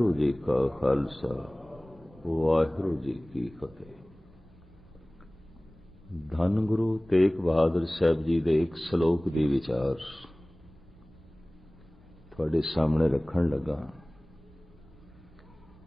ਵਾਹਿਗੁਰੂ ਜੀ ਕਾ ਖਾਲਸਾ, ਵਾਹਿਗੁਰੂ ਜੀ ਕੀ ਫਤਿਹ। ਧੰਨ ਗੁਰੂ ਤੇਗ ਬਹਾਦਰ ਸਾਹਿਬ ਜੀ ਦੇ ਇੱਕ ਸ਼ਲੋਕ ਦੀ ਵਿਚਾਰ ਤੁਹਾਡੇ ਸਾਹਮਣੇ ਰੱਖਣ ਲੱਗਾ।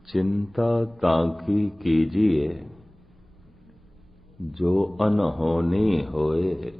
ਚਿੰਤਾ ਤਾਂ ਕੀ ਕੀਜੀਏ, ਜੋ ਅਨਹੋਨੀ ਹੋਏ,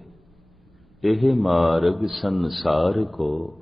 ਇਹ ਮਾਰਗ ਸੰਸਾਰ ਕੋ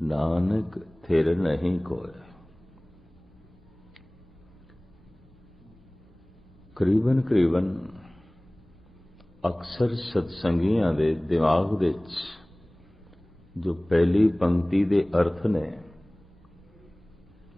ਨਾਨਕ ਥਿਰ ਨਹੀਂ ਕੋਏ। ਕਰੀਬਨ ਕਰੀਬਨ ਅਕਸਰ ਸਤਸੰਗੀਆਂ ਦੇ ਦਿਮਾਗ ਵਿੱਚ ਜੋ ਪਹਿਲੀ ਪੰਕਤੀ ਦੇ ਅਰਥ ਨੇ,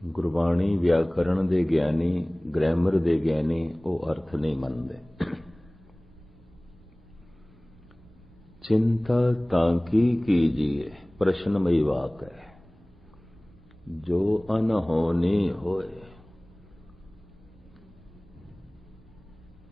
ਗੁਰਬਾਣੀ ਵਿਆਕਰਣ ਦੇ ਗਿਆਨੀ, ਗ੍ਰਾਮਰ ਦੇ ਗਿਆਨੀ, ਉਹ ਅਰਥ ਨਹੀਂ ਮੰਨਦੇ। ਚਿੰਤਾ ਤਾਂ ਕੀ ਕੀਜੀਏ, ਪ੍ਰਸ਼ਨਮਈ ਵਾਕ ਹੈ। ਜੋ ਅਨਹੋਨੀ ਹੋਏ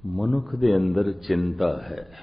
ਮਨੁੱਖ ਦੇ ਅੰਦਰ ਚਿੰਤਾ ਹੈ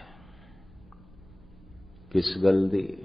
ਕਿਸ ਗੱਲ ਦੀ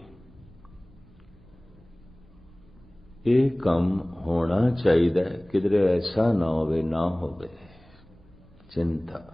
ਇਹ ਕੰਮ ਹੋਣਾ ਚਾਹੀਦਾ ਹੈ ਕਿਧਰੇ ਐਸਾ ਨਾ ਹੋਵੇ ਨਾ ਹੋਵੇ ਚਿੰਤਾ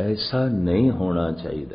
ऐसा नहीं होना चाहिए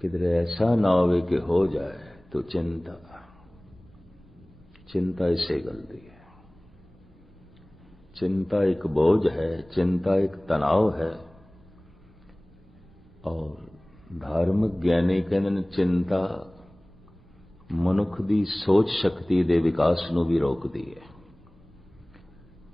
किधर ऐसा ना हो कि हो जाए तो चिंता चिंता इसे गलती है चिंता एक बोझ है चिंता एक तनाव है और धार्मिक ज्ञानी कहते ने चिंता ਮਨੁੱਖ ਦੀ ਸੋਚ ਸ਼ਕਤੀ ਦੇ ਵਿਕਾਸ ਨੂੰ ਵੀ ਰੋਕਦੀ ਹੈ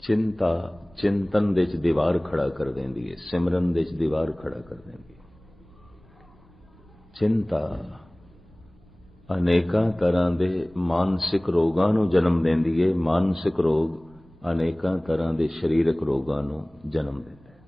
ਚਿੰਤਾ ਚਿੰਤਨ ਦੇ ਚ ਦੀਵਾਰ ਖੜਾ ਕਰ ਦਿੰਦੀ ਹੈ ਸਿਮਰਨ ਦੇ ਚ ਦੀਵਾਰ ਖੜਾ ਕਰ ਦਿੰਦੀ ਹੈ ਚਿੰਤਾ ਅਨੇਕਾਂ ਤਰ੍ਹਾਂ ਦੇ ਮਾਨਸਿਕ ਰੋਗਾਂ ਨੂੰ ਜਨਮ ਦਿੰਦੀ ਹੈ ਮਾਨਸਿਕ ਰੋਗ ਅਨੇਕਾਂ ਤਰ੍ਹਾਂ ਦੇ ਸਰੀਰਕ ਰੋਗਾਂ ਨੂੰ ਜਨਮ ਦਿੰਦਾ ਹੈ।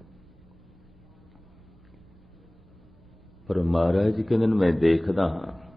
ਪਰ ਮਹਾਰਾਜ ਜੀ ਕਹਿੰਦੇ ਮੈਂ ਦੇਖਦਾ ਹਾਂ,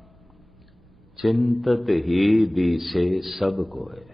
ਚਿੰਤਤ ਹੀ ਦੀਸੇ ਸਭ ਕੋਏ।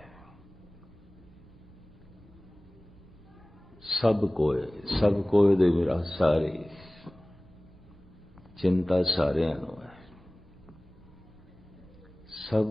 ਸਭ ਕੋਏ ਸਭ ਕੋਏ ਦੇ ਮੇਰਾ ਸਾਰੇ ਚਿੰਤਾ ਸਾਰਿਆਂ ਨੂੰ ਹੈ। ਸਭ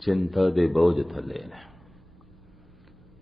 ਚਿੰਤਾ ਦੇ ਬੋਝ ਥੱਲੇ ਨੇ।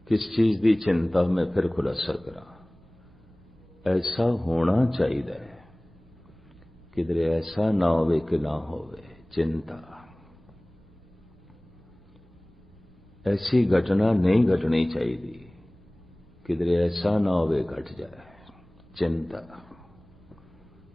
ਕਿਸ ਚੀਜ਼ ਦੀ ਚਿੰਤਾ ਮੈਂ ਫਿਰ ਖੁਲਾਸਾ ਕਰਾਂ? ਐਸਾ ਹੋਣਾ ਚਾਹੀਦਾ ਹੈ। ਕਿਦਰੇ ਐਸਾ ਨਾ ਹੋਵੇ ਕਿ ਨਾ ਹੋਵੇ, ਚਿੰਤਾ। ਐਸੀ ਘਟਨਾ ਨਹੀਂ ਘਟਣੀ ਚਾਹੀਦੀ। ਕਿਦਰੇ ਐਸਾ ਨਾ ਹੋਵੇ ਘਟ ਜਾਏ, ਚਿੰਤਾ।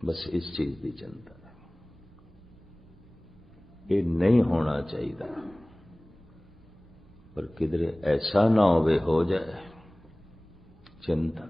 ਬਸ ਇਸ ਚੀਜ਼ ਦੀ ਚਿੰਤਾ। ਇਹ ਨਹੀਂ ਹੋਣਾ ਚਾਹੀਦਾ। ਪਰ ਕਿਧਰੇ ਐਸਾ ਨਾ ਹੋਵੇ, ਹੋ ਜਾਏ। ਚਿੰਤਾ।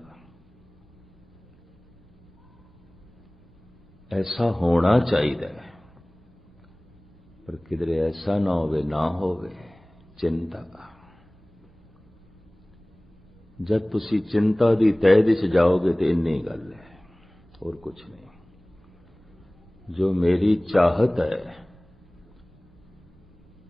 ਐਸਾ ਹੋਣਾ ਚਾਹੀਦਾ ਹੈ, ਪਰ ਕਿਧਰੇ ਐਸਾ ਨਾ ਹੋਵੇ ਨਾ ਹੋਵੇ। ਚਿੰਤਾ। ਜਦ ਤੁਸੀਂ ਚਿੰਤਾ ਦੀ ਤਹਿ ਦੇ ਵਿੱਚ ਜਾਓਗੇ ਤੇ ਇੰਨੀ ਗੱਲ ਹੈ, ਹੋਰ ਕੁਝ ਨਹੀਂ। ਜੋ ਮੇਰੀ ਚਾਹਤ ਹੈ,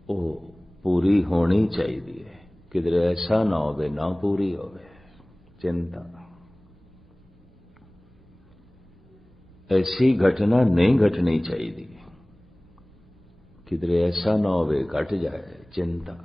ਉਹ ਪੂਰੀ ਹੋਣੀ ਚਾਹੀਦੀ ਹੈ। ਕਿਦਰੇ ਐਸਾ ਨਾ ਹੋਵੇ, ਨਾ ਪੂਰੀ ਹੋਵੇ। ਚਿੰਤਾ। ਐਸੀ ਘਟਨਾ ਨਹੀਂ ਘਟਣੀ ਚਾਹੀਦੀ। ਕਿਦਰੇ ਐਸਾ ਨਾ ਹੋਵੇ, ਘਟ ਜਾਏ। ਚਿੰਤਾ।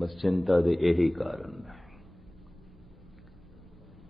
ਬਸ ਚਿੰਤਾ ਦੇ ਇਹੀ ਕਾਰਨ ਹੈ।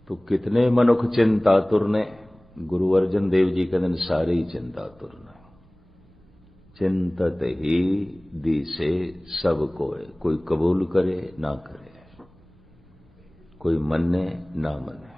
ਤੋ ਕਿਤਨੇ ਮਨੁੱਖ ਚਿੰਤਾ ਤੁਰਨੇ? ਗੁਰੂ ਅਰਜਨ ਦੇਵ ਜੀ ਕਹਿੰਦੇ ਨੇ, ਸਾਰੀ ਚਿੰਤਾ ਤੁਰਨ। चिंतत ही दी से सबको कोई कबूल करे, ना करे। कोई मने, ना मने।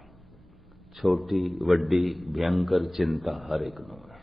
छोटी, वड्डी, भयंकर चिंता हर एक नो है।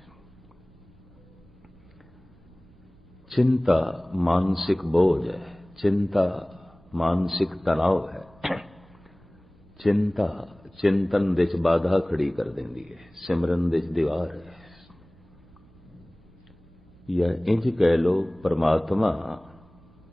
चिंता मानसिक बोझ है। चिंता मानसिक तनाव है। चिंता चिंतन दिच बाधा खड़ी कर देंगी है। सिमरन दिच दीवार है। ਜਾਂ ਇੰਜ ਕਹਿ ਲੋ ਪਰਮਾਤਮਾ,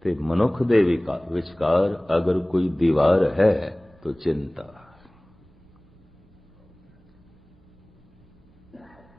ਤੇ ਮਨੁੱਖ ਦੇ ਵਿਚਕਾਰ ਅਗਰ ਕੋਈ ਦੀਵਾਰ ਹੈ ਤਾਂ ਚਿੰਤਾ।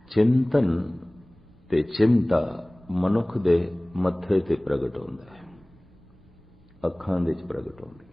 ਚਿੰਤਨ ਤੇ ਚਿੰਤਾ ਮਨੁੱਖ ਦੇ ਮੱਥੇ ਤੇ ਪ੍ਰਗਟ ਹੁੰਦਾ ਹੈ। ਅੱਖਾਂ ਦੇ ਵਿੱਚ ਪ੍ਰਗਟ ਹੁੰਦੀ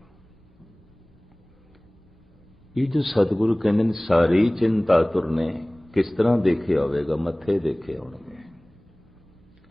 ਇਹ ਜੋ ਸਤਿਗੁਰੂ ਕਹਿੰਦੇ ਨੇ, ਸਾਰੀ ਚਿੰਤਾ ਤੁਰਨੇ ਕਿਸ ਤਰ੍ਹਾਂ ਦੇਖਿਆ ਹੋਵੇਗਾ? ਮੱਥੇ ਦੇਖੇ ਹੋਣਗੇ।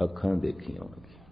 ਅੱਖਾਂ ਦੇਖੀਆਂ ਹੋਣਗੀਆਂ।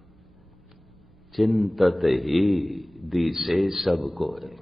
ਚਿੰਤਤ ਹੀ ਦੀਸੇ ਸਭ ਕੋਏ।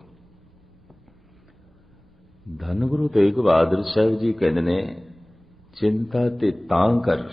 ਧੰਨ ਗੁਰੂ ਤੇਗ ਬਹਾਦਰ ਸਾਹਿਬ ਜੀ ਕਹਿੰਦੇ ਨੇ, ਚਿੰਤਾ ਤੇ ਤਾਂ ਕਰ,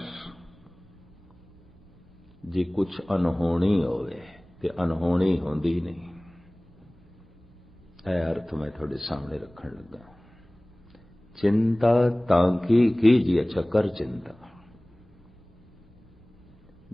ਜੇ ਕੁਝ ਅਨਹੋਣੀ ਹੋਵੇ ਤੇ ਅਨਹੋਣੀ ਹੁੰਦੀ ਨਹੀਂ। ਇਹ ਅਰਥ ਮੈਂ ਤੁਹਾਡੇ ਸਾਹਮਣੇ ਰੱਖਣ ਲੱਗਾ। ਚਿੰਤਾ ਤਾਂ ਕੀ ਜੀ ਅੱਛਾ, ਕਰ ਚਿੰਤਾ।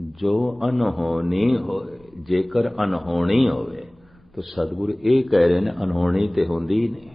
ਜੋ ਅਨਹੋਣੀ ਹੋਏ ਜੇਕਰ ਅਨਹੋਣੀ ਹੋਵੇ, ਤਾਂ ਸਤਿਗੁਰ ਇਹ ਕਹਿ ਰਹੇ ਨੇ ਅਨਹੋਣੀ ਤੇ ਹੁੰਦੀ ਨਹੀਂ।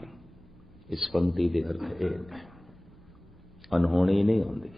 ਇਸ ਪੰਕਤੀ ਦੇ ਅਰਥ ਇਹ ਨੇ। ਅਨਹੋਣੀ ਨਹੀਂ ਹੁੰਦੀ।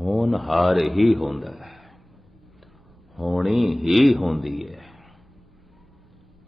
ਹੋਣ ਹਾਰ ਹੀ ਹੁੰਦਾ ਹੈ। ਹੋਣੀ ਹੀ ਹੁੰਦੀ ਹੈ।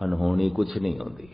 ਅਨਹੋਣੀ ਕੁਝ ਨਹੀਂ ਹੁੰਦੀ।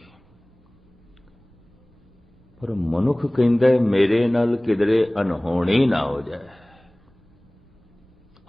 ਪਰ ਮਨੁੱਖ ਕਹਿੰਦਾ ਮੇਰੇ ਨਾਲ ਕਿਧਰੇ ਅਨਹੋਣੀ ਨਾ ਹੋ ਜਾਏ।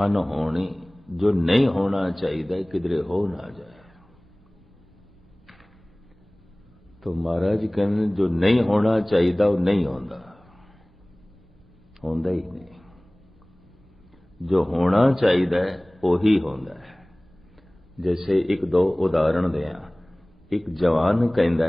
ਅਨਹੋਣੀ ਜੋ ਨਹੀਂ ਹੋਣਾ ਚਾਹੀਦਾ ਕਿਧਰੇ ਹੋ ਨਾ ਜਾਏ। ਤੋ ਮਹਾਰਾਜ ਕਹਿੰਦੇ, ਜੋ ਨਹੀਂ ਹੋਣਾ ਚਾਹੀਦਾ, ਉਹ ਨਹੀਂ ਹੁੰਦਾ ਹੁੰਦਾ ਹੀ ਨਹੀਂ। ਜੋ ਹੋਣਾ ਚਾਹੀਦਾ ਉਹੀ ਹੁੰਦਾ ਹੈ। ਜੈਸੇ ਇੱਕ ਦੋ ਉਦਾਹਰਣ ਦਿਆਂ। ਇੱਕ ਜਵਾਨ ਕਹਿੰਦਾ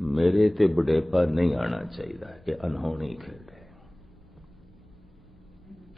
ਮੇਰੇ ਤੇ ਬੁਢੇਪਾ ਨਹੀਂ ਆਣਾ ਚਾਹੀਦਾ, ਇਹ ਅਨਹੋਣੀ ਖੇਡ ਹੈ।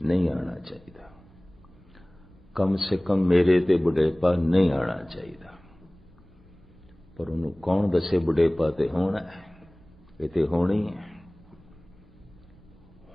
ਨਹੀਂ ਆਣਾ ਚਾਹੀਦਾ। ਕਮ ਸੇ ਕਮ ਮੇਰੇ ਤੇ ਬੁਢੇਪਾ ਨਹੀਂ ਆਣਾ ਚਾਹੀਦਾ ਪਰ ਉਹਨੂੰ ਕੌਣ ਦੱਸੇ ਬੁਢੇਪਾ ਤੇ ਹੋਣਾ ਹੈ ਇਹ ਤੇ ਹੋਣੀ ਹੈ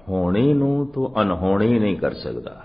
ਹੋਣੀ ਨੂੰ ਤੂੰ ਅਨਹੋਣੀ ਨਹੀਂ ਕਰ ਸਕਦਾ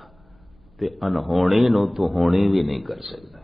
ਤੇ ਅਨਹੋਣੀ ਨੂੰ ਤੂੰ ਹੋਣੀ ਵੀ ਨਹੀਂ ਕਰ ਸਕਦਾ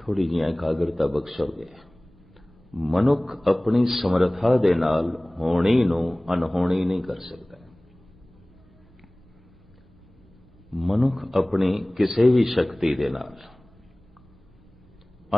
ਥੋੜੀ ਜਿਹੀ ਇਕਾਗਰਤਾ ਬਖਸ਼ੋਗੇ ਮਨੁੱਖ ਆਪਣੀ ਸਮਰੱਥਾ ਦੇ ਨਾਲ ਹੋਣੀ ਨੂੰ ਅਨਹੋਣੀ ਨਹੀਂ ਕਰ ਸਕਦਾ ਮਨੁੱਖ ਆਪਣੀ ਕਿਸੇ ਵੀ ਸ਼ਕਤੀ ਦੇ ਨਾਲ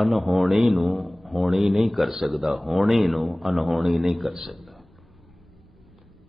ਅਨਹੋਣੀ ਨੂੰ ਹੋਣੀ ਨਹੀਂ ਕਰ ਸਕਦਾ, ਹੋਣੀ ਨੂੰ ਅਨਹੋਣੀ ਨਹੀਂ ਕਰ ਸਕਦਾ।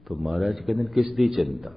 ਤੋ ਮਹਾਰਾਜ ਕਹਿੰਦੇ ਕਿਸ ਦੀ ਚਿੰਤਾ?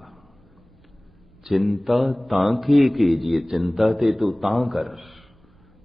ਚਿੰਤਾ ਤਾਂ ਕੀ ਜੀ ਚਿੰਤਾ ਤੇ ਤੂੰ ਤਾਂ ਕਰ।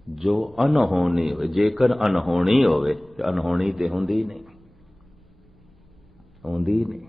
ਜੋ ਅਨਹੋਣੀ ਹੋਵੇ, ਜੇਕਰ ਅਨਹੋਣੀ ਹੋਵੇ, ਤੇ ਅਨਹੋਣੀ ਤੇ ਹੁੰਦੀ ਨਹੀਂ। ਹੁੰਦੀ ਨਹੀਂ।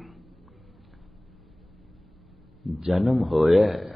ਜਨਮ ਹੋਇਆ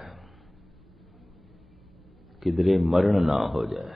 ਕਿਧਰੇ ਮਰਨ ਨਾ ਹੋ ਜਾਏ।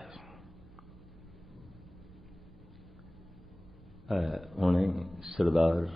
ਹੁਣੇ ਸਰਦਾਰ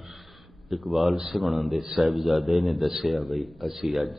ਇਕਬਾਲ ਸਿੰਘ ਉਹਨਾਂ ਦੇ ਸਾਹਿਬਜ਼ਾਦੇ ਨੇ ਦੱਸਿਆ ਬਈ, ਅਸੀਂ ਅੱਜ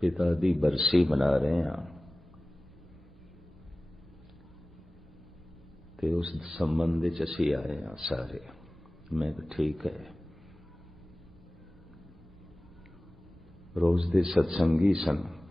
ਪਿਤਾ ਦੀ ਬਰਸੀ ਮਨਾ ਰਹੇ ਹਾਂ। ਤੇ ਉਸ ਸੰਬੰਧ ਵਿੱਚ ਅਸੀਂ ਆਏ ਹਾਂ ਸਾਰੇ। ਮੈਂ ਕਿਹਾ, ਠੀਕ ਹੈ। ਰੋਜ਼ ਦੇ ਸਤਸੰਗੀ ਸਨ।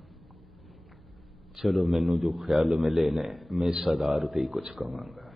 ਚਲੋ ਮੈਨੂੰ ਜੋ ਖਿਆਲ ਮਿਲੇ ਨੇ, ਮੈਂ ਇਸ ਆਧਾਰ ਤੇ ਹੀ ਕੁਝ ਕਵਾਂਗਾ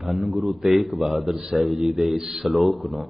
ਧੰਨ ਗੁਰੂ ਤੇਗ ਬਹਾਦਰ ਸਾਹਿਬ ਜੀ ਦੇ ਇਸ ਸ਼ਲੋਕ ਨੂੰ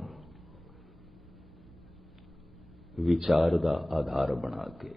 ਵਿਚਾਰ ਦਾ ਆਧਾਰ ਬਣਾ ਕੇ।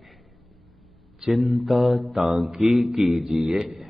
ਚਿੰਤਾ ਤਾਂ ਕੀ ਕੀਜੀਏ,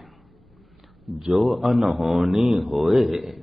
ਜੋ ਅਨਹੋਣੀ ਹੋਏ,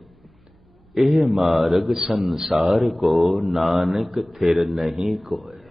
ਇਹ ਮਾਰਗ ਸੰਸਾਰ ਕੋ ਨਾਨਕ ਥਿਰ ਨਹੀਂ ਕੋਏ।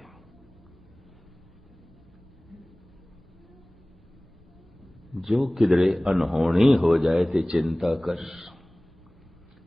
ਜੋ ਕਿਧਰੇ ਅਨਹੋਣੀ ਹੋ ਜਾਏ ਤੇ ਚਿੰਤਾ ਕਰ।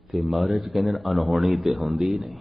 ਤੇ ਮਹਾਰਾਜ ਕਹਿੰਦੇ ਨੇ ਅਨਹੋਣੀ ਤੇ ਹੁੰਦੀ ਨਹੀਂ।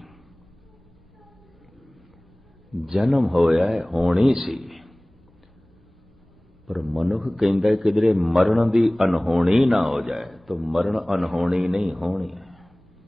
ਜਨਮ ਹੋਇਆ ਹੈ, ਹੋਣੀ ਸੀ। ਪਰ ਮਨੁੱਖ ਕਹਿੰਦਾ ਕਿਧਰੇ ਮਰਨ ਦੀ ਅਨਹੋਣੀ ਨਾ ਹੋ ਜਾਏ, ਤਾਂ ਮਰਨ ਅਨਹੋਣੀ ਨਹੀਂ ਹੋਣੀ ਹੈ।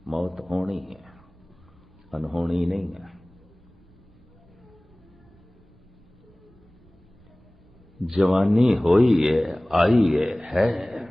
ਮੌਤ ਹੋਣੀ ਹੈ ਅਨਹੋਣੀ ਨਹੀਂ ਹੈ। ਜਵਾਨੀ ਹੋਈ ਹੈ ਆਈ ਹੈ ਹੈ।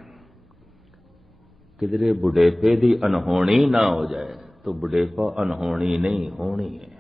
ਕਿਧਰੇ ਬੁਢੇਪੇ ਦੀ ਅਨਹੋਣੀ ਨਾ ਹੋ ਜਾਏ, ਤਾਂ ਬੁਢੇਪਾ ਅਨਹੋਣੀ ਨਹੀਂ ਹੋਣੀ ਹੈ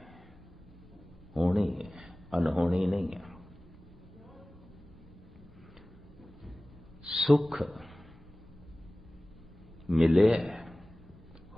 ਹੋਣੀ ਹੈ ਅਨਹੋਣੀ ਨਹੀਂ ਹੈ ਸੁਖ ਮਿਲੇ,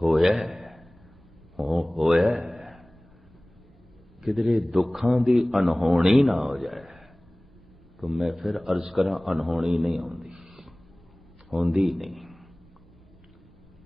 ਹੋਇਆ, ਹੋ, ਹੋਇਆ। ਕਿਧਰੇ ਦੁੱਖਾਂ ਦੀ ਅਨਹੋਣੀ ਨਾ ਹੋ ਜਾਏ। ਤਾਂ ਮੈਂ ਫਿਰ ਅਰਜ਼ ਕਰਾਂ ਅਣਹੋਣੀ ਨਹੀਂ ਆਉਂਦੀ ਹੁੰਦੀ ਨਹੀਂ।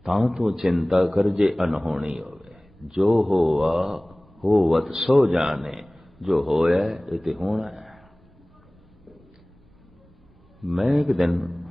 ਤਾਂ ਤੂੰ ਚਿੰਤਾ ਕਰ ਜੇ ਅਣਹੋਣੀ ਹੋਵੇ। ਜੋ ਹੋਵਾ ਹੋਵਤ ਸੋ ਜਾਣੇ, ਜੋ ਹੋਇਆ, ਇਹ ਤੇ ਹੋਣਾ ਹੈ। ਮੈਂ ਇੱਕ ਦਿਨ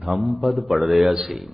ਧੰਮਪਦ ਪੜ ਰਿਹਾ ਸੀ।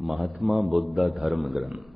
ਮਹਾਤਮਾ ਬੁੱਧ ਦਾ ਧਰਮ ਗ੍ਰੰਥ।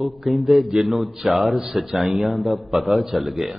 ਉਹ ਕਹਿੰਦੇ, ਜਿਹਨੂੰ ਚਾਰ ਸਚਾਈਆਂ ਦਾ ਪਤਾ ਚੱਲ ਗਿਆ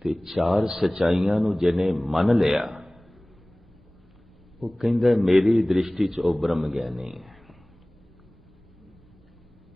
ਤੇ ਚਾਰ ਸਚਾਈਆਂ ਨੂੰ ਜਿਹਨੇ ਮੰਨ ਲਿਆ, ਉਹ ਕਹਿੰਦਾ, ਮੇਰੀ ਦ੍ਰਿਸ਼ਟੀ 'ਚ ਉਹ ਬ੍ਰਹਮ ਗਿਆਨੀ ਹੈ।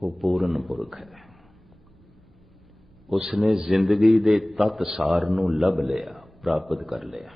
ਉਹ ਪੂਰਨ ਪੁਰਖ ਹੈ। ਉਸਨੇ ਜ਼ਿੰਦਗੀ ਦੇ ਤਤ ਸਾਰ ਨੂੰ ਲੱਭ ਲਿਆ, ਪ੍ਰਾਪਤ ਕਰ ਲਿਆ।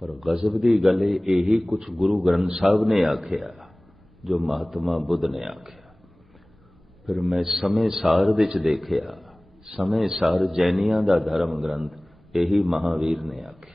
ਪਰ ਗਜ਼ਬ ਦੀ ਗੱਲ ਇਹੀ ਕੁਝ ਗੁਰੂ ਗ੍ਰੰਥ ਸਾਹਿਬ ਨੇ ਆਖਿਆ, ਜੋ ਮਹਾਤਮਾ ਬੁੱਧ ਨੇ ਆਖਿਆ। ਫਿਰ ਮੈਂ ਸਮੇਂ ਸਾਰ ਵਿੱਚ ਦੇਖਿਆ। ਸਮੇਂ ਸਾਰ ਜੈਨੀਆਂ ਦਾ ਧਰਮ ਗ੍ਰੰਥ ਇਹੀ ਮਹਾਵੀਰ ਨੇ ਆਖਿਆ।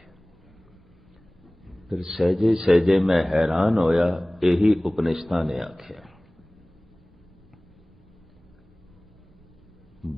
ਫਿਰ ਸਹਿਜੇ ਸਹਿਜੇ ਮੈਂ ਹੈਰਾਨ ਹੋਇਆ, ਇਹੀ ਉਪਨਿਸ਼ਦਾਂ ਨੇ ਆਖਿਆ।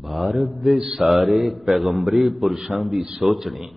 ਭਾਰਤ ਦੇ ਸਾਰੇ ਪੈਗੰਬਰੀ ਪੁਰਸ਼ਾਂ ਦੀ ਸੋਚਣੀ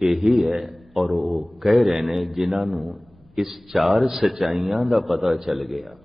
ਇਹੀ ਹੈ ਔਰ ਉਹ ਕਹਿ ਰਹੇ ਨੇ ਜਿਨ੍ਹਾਂ ਨੂੰ ਇਸ ਚਾਰ ਸਚਾਈਆਂ ਦਾ ਪਤਾ ਚੱਲ ਗਿਆ।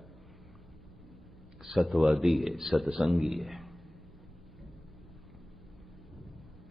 ਸਤਵਾਦੀ ਹੈ ਸਤਸੰਗੀ ਹੈ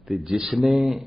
ਤੇ ਜਿਸ ਨੇ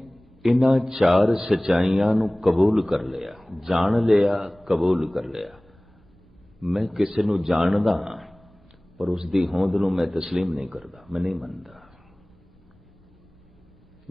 ਇਹਨਾਂ ਚਾਰ ਸਚਾਈਆਂ ਨੂੰ ਕਬੂਲ ਕਰ ਲਿਆ ਜਾਣ ਲਿਆ ਕਬੂਲ ਕਰ ਲਿਆ ਮੈਂ ਕਿਸੇ ਨੂੰ ਜਾਣਦਾ ਹਾਂ ਪਰ ਉਸ ਦੀ ਹੋਂਦ ਨੂੰ ਮੈਂ تسلیم ਨਹੀਂ ਕਰਦਾ ਮੈਂ ਨਹੀਂ ਮੰਨਦਾ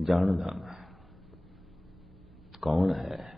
ਜਾਣਦਾ ਮੈਂ ਕੌਣ ਹੈ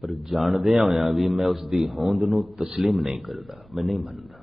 ਪਰ ਜਾਣਦਿਆਂ ਹੋਇਆਂ ਵੀ ਮੈਂ ਉਸ ਦੀ ਹੋਂਦ ਨੂੰ تسلیم ਨਹੀਂ ਕਰਦਾ ਮੈਂ ਨਹੀਂ ਮੰਨਦਾ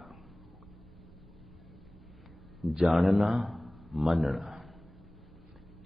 ਜਾਣਨਾ, ਮੰਨਣਾ।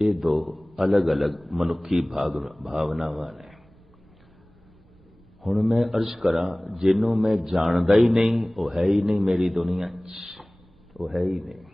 ਇਹ ਦੋ ਅਲੱਗ-ਅਲੱਗ ਮਨੁੱਖੀ ਭਾਵਨਾਵਾਂ ਨੇ। ਹੁਣ ਮੈਂ ਅਰਜ਼ ਕਰਾਂ ਜਿਹਨੂੰ ਮੈਂ ਜਾਣਦਾ ਹੀ ਨਹੀਂ, ਉਹ ਹੈ ਹੀ ਨਹੀਂ ਮੇਰੀ ਦੁਨੀਆ 'ਚ। ਉਹ ਹੈ ਹੀ ਨਹੀਂ।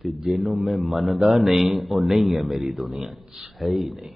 ਤੇ ਜਿਹਨੂੰ ਮੈਂ ਮੰਨਦਾ ਨਹੀਂ, ਉਹ ਨਹੀਂ ਹੈ ਮੇਰੀ ਦੁਨੀਆ 'ਚ। ਹੈ ਹੀ ਨਹੀਂ।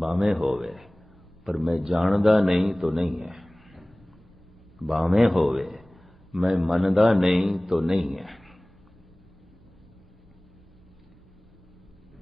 ਭਾਵੇਂ ਹੋਵੇ, ਪਰ ਮੈਂ ਜਾਣਦਾ ਨਹੀਂ, ਤਾਂ ਨਹੀਂ ਹੈ। ਬਾਵੇਂ ਹੋਵੇ ਮੈਂ ਮੰਨਦਾ ਨਹੀਂ ਤਾਂ ਨਹੀਂ ਹੈ।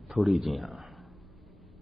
ਥੋੜੀ ਜਿਹਾ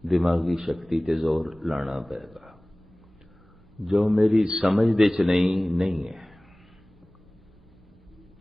ਦਿਮਾਗੀ ਸ਼ਕਤੀ ਤੇ ਜ਼ੋਰ ਲਾਣਾ ਪਏਗਾ। ਜੋ ਮੇਰੀ ਸਮਝ ਦੇ ਚ ਨਹੀਂ ਨਹੀਂ ਹੈ।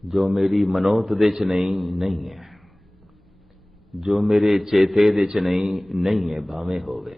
ਜੋ ਮੇਰੀ ਮਨੋਤ ਦੇ ਚ ਨਹੀਂ ਨਹੀਂ ਹੈ। ਜੋ ਮੇਰੇ ਚੇਤੇ ਦੇ ਚ ਨਹੀਂ ਨਹੀਂ ਹੈ, ਭਾਵੇਂ ਹੋਵੇ।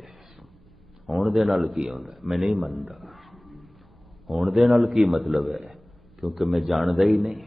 ਹੋਣ ਦੇ ਨਾਲ ਕੀ ਹੁੰਦਾ? ਮੈਂ ਨਹੀਂ ਮੰਨਦਾ। ਹੋਣ ਦੇ ਨਾਲ ਕੀ ਮਤਲਬ ਹੈ? ਕਿਉਂਕਿ ਮੈਂ ਜਾਣਦਾ ਹੀ ਨਹੀਂ।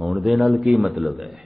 ਹੋਣ ਦੇ ਨਾਲ ਕੀ ਮਤਲਬ ਹੈ?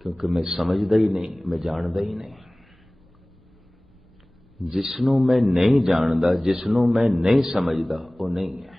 ਕਿਉਂਕਿ ਮੈਂ ਸਮਝਦਾ ਹੀ ਨਹੀਂ, ਮੈਂ ਜਾਣਦਾ ਹੀ ਨਹੀਂ। ਜਿਸ ਨੂੰ ਮੈਂ ਨਹੀਂ ਜਾਣਦਾ ਜਿਸ ਨੂੰ ਮੈਂ ਨਹੀਂ ਸਮਝਦਾ, ਉਹ ਨਹੀਂ ਹੈ।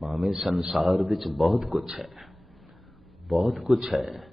ਭਾਵੇਂ ਸੰਸਾਰ ਵਿੱਚ ਬਹੁਤ ਕੁਝ ਹੈ, ਬਹੁਤ ਕੁਝ ਹੈ,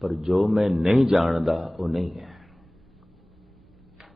ਪਰ ਜੋ ਮੈਂ ਨਹੀਂ ਜਾਣਦਾ, ਉਹ ਨਹੀਂ ਹੈ।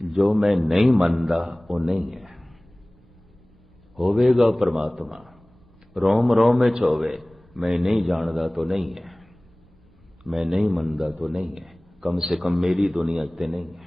ਜੋ ਮੈਂ ਨਹੀਂ ਮੰਨਦਾ, ਉਹ ਨਹੀਂ ਹੈ। ਹੋਵੇਗਾ ਪਰਮਾਤਮਾ। ਰੋਮ ਰੋਮ ਵਿੱਚ ਹੋਵੇ। ਮੈਂ ਨਹੀਂ ਜਾਣਦਾ ਤੋਂ ਨਹੀਂ ਹੈ। ਮੈਂ ਨਹੀਂ ਮੰਨਦਾ ਤਾਂ ਨਹੀਂ ਹੈ। ਕਮ ਸੇ ਕਮ ਮੇਰੀ ਦੁਨੀਆ ਤੇ ਨਹੀਂ ਹੈ।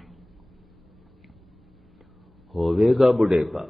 ਹੋਵੇਗਾ ਬੁਢੇਪਾ।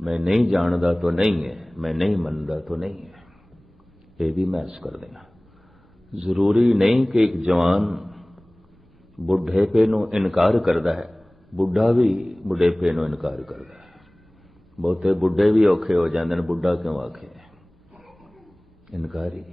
ਮੈਂ ਨਹੀਂ ਜਾਣਦਾ ਤਾਂ ਨਹੀਂ ਹੈ। ਮੈਂ ਨਹੀਂ ਮੰਨਦਾ ਤਾਂ ਨਹੀਂ ਹੈ। ਇਹ ਵੀ ਮੈਂ ਅਰਜ਼ ਕਰਦੇ ਹਾਂ। ਜ਼ਰੂਰੀ ਨਹੀਂ ਕਿ ਇੱਕ ਜਵਾਨ ਬੁਢੇਪੇ ਨੂੰ ਇਨਕਾਰ ਕਰਦਾ ਹੈ। ਬੁੱਢਾ ਵੀ ਬੁਢੇਪੇ ਨੂੰ ਇਨਕਾਰ ਕਰਦਾ ਹੈ। ਬਹੁਤੇ ਬੁੱਢੇ ਵੀ ਔਖੇ ਹੋ ਜਾਂਦੇ ਨੇ, ਬੁੱਢਾ ਕਿਉਂ ਆਖੇ? ਇਨਕਾਰੀ।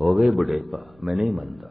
ਹੋਵੇ ਬੁਢੇਪਾ, ਮੈਂ ਨਹੀਂ ਮੰਨਦਾ।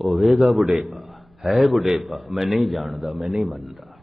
ਹੋਵੇਗਾ ਬੁਢੇਪਾ, ਹੈ ਬੁਢੇਪਾ, ਮੈਂ ਨਹੀਂ ਜਾਣਦਾ, ਮੈਂ ਨਹੀਂ ਮੰਨਦਾ।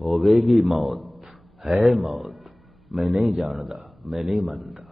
ਹੋਵੇਗੀ ਮੌਤ, ਹੈ ਮੌਤ, ਮੈਂ ਨਹੀਂ ਜਾਣਦਾ, ਮੈਂ ਨਹੀਂ ਮੰਨਦਾ।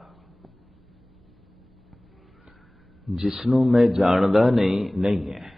ਜਿਸ ਨੂੰ ਮੈਂ ਜਾਣਦਾ ਨਹੀਂ ਨਹੀਂ ਹੈ।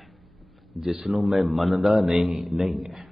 ਜਿਸ ਨੂੰ ਮੈਂ ਮੰਨਦਾ ਨਹੀਂ ਨਹੀਂ ਹੈ।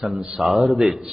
ਸੰਸਾਰ ਵਿੱਚ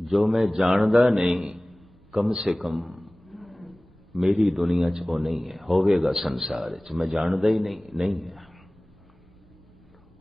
ਜੋ ਮੈਂ ਜਾਣਦਾ ਨਹੀਂ, ਕਮ ਸੇ ਕਮ ਮੇਰੀ ਦੁਨੀਆ 'ਚ ਉਹ ਨਹੀਂ ਹੈ। ਹੋਵੇਗਾ ਸੰਸਾਰ ਵਿੱਚ, ਮੈਂ ਜਾਣਦਾ ਹੀ ਨਹੀਂ ਨਹੀਂ ਹੈ।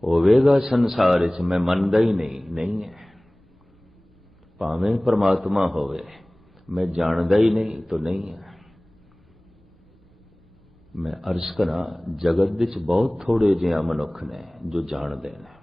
ਹੋਵੇਗਾ ਸੰਸਾਰ ਵਿੱਚ, ਮੈਂ ਮੰਨਦਾ ਹੀ ਨਹੀਂ ਨਹੀਂ ਹੈ। ਭਾਵੇਂ ਪਰਮਾਤਮਾ ਹੋਵੇ, ਮੈਂ ਜਾਣਦਾ ਹੀ ਨਹੀਂ ਤਾਂ ਨਹੀਂ ਹੈ। ਮੈਂ ਅਰਜ਼ ਕਰਾਂ, ਜਗਤ ਵਿੱਚ ਬਹੁਤ ਥੋੜੇ ਜਿਹੇ ਮਨੁੱਖ ਨੇ ਜੋ ਜਾਣਦੇ ਨੇ।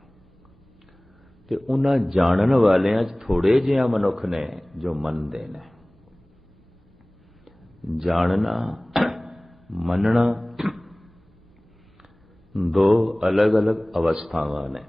ਤੇ ਉਹਨਾਂ ਜਾਣਨ ਵਾਲਿਆਂ 'ਚ ਥੋੜੇ ਜਿਹੇ ਮਨੁੱਖ ਨੇ ਜੋ ਮੰਨਦੇ ਨੇ। ਜਾਣਨਾ, ਮੰਨਣਾ ਦੋ ਅਲੱਗ-ਅਲੱਗ ਅਵਸਥਾਵਾਂ ਨੇ।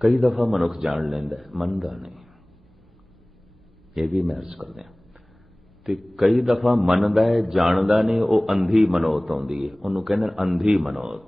ਕਈ ਦਫਾ ਮਨੁੱਖ ਜਾਣ ਲੈਂਦਾ, ਮੰਨਦਾ ਨਹੀਂ। ਇਹ ਵੀ ਮੈਂ ਅਰਜ਼ ਕਰਦਾ ਤੇ ਕਈ ਦਫਾ ਮੰਨਦਾ ਹੈ, ਜਾਣਦਾ ਨਹੀਂ, ਉਹ ਅੰਧੀ ਮਨੋਤ ਆਉਂਦੀ ਹੈ। ਉਹਨੂੰ ਕਹਿੰਦੇ ਅੰਧੀ ਮਨੋਤ।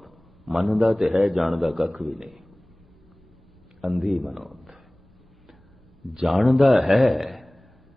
ਮੰਨਦਾ ਤੇ ਹੈ, ਜਾਣਦਾ ਕੱਖ ਵੀ ਨਹੀਂ। ਅੰਧੀ ਮਨੋਤ। ਜਾਣਦਾ ਹੈ,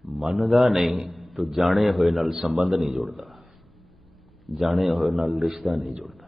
ਮੰਨਦਾ ਨਹੀਂ, ਤਾਂ ਜਾਣੇ ਹੋਏ ਨਾਲ ਸੰਬੰਧ ਨਹੀਂ ਜੁੜਦਾ। ਜਾਣੇ ਹੋਏ ਨਾਲ ਰਿਸ਼ਤਾ ਨਹੀਂ ਜੁੜਦਾ।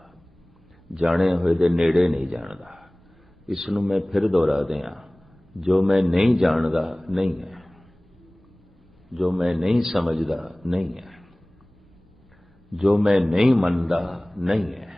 ਜਾਣੇ ਹੋਏ ਦੇ ਨੇੜੇ ਨਹੀਂ ਜਾਣਦਾ। ਇਸ ਨੂੰ ਮੈਂ ਫਿਰ ਦੁਹਰਾ ਦਿਆਂ, ਜੋ ਮੈਂ ਨਹੀਂ ਜਾਣਦਾ, ਨਹੀਂ ਹੈ। ਜੋ ਮੈਂ ਨਹੀਂ ਸਮਝਦਾ, ਨਹੀਂ ਹੈ। ਜੋ ਮੈਂ ਨਹੀਂ ਮੰਨਦਾ, ਨਹੀਂ ਹੈ।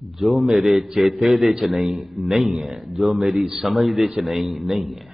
ਜੋ ਮੇਰੇ ਚੇਤੇ ਦੇ ਚ ਨਹੀਂ ਨਹੀਂ ਹੈ ਜੋ ਮੇਰੀ ਸਮਝ ਦੇ ਚ ਨਹੀਂ ਨਹੀਂ ਹੈ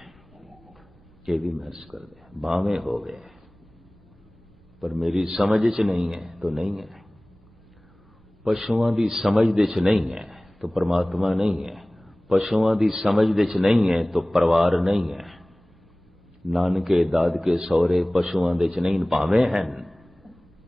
ਇਹ ਵੀ ਮਹਿਸ ਕਰਦੇ ਭਾਵੇਂ ਹੋਵੇ ਪਰ ਮੇਰੀ ਸਮਝ ਚ ਨਹੀਂ ਹੈ ਤਾਂ ਨਹੀਂ ਹੈ ਪਸ਼ੂਆਂ ਦੀ ਸਮਝ ਦੇ ਚ ਨਹੀਂ ਹੈ ਤਾਂ ਪਰਮਾਤਮਾ ਨਹੀਂ ਹੈ ਪਸ਼ੂਆਂ ਦੀ ਸਮਝ ਦੇ ਚ ਨਹੀਂ ਹੈ ਤਾਂ ਪਰਿਵਾਰ ਨਹੀਂ ਹੈ ਨਾਨਕੇ ਦਾਦਕੇ ਸਹੁਰੇ ਪਸ਼ੂਆਂ ਦੇ ਚ ਨਹੀਂ ਭਾਵੇਂ ਹਨ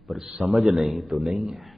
ਪਰ ਸਮਝ ਨਹੀਂ ਤਾਂ ਨਹੀਂ ਹੈ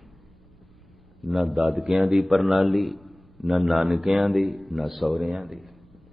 ਨਾ ਦਾਦਕਿਆਂ ਦੀ ਪ੍ਰਣਾਲੀ, ਨਾ ਨਾਨਕਿਆਂ ਦੀ, ਨਾ ਸਹੁਰਿਆਂ ਦੀ।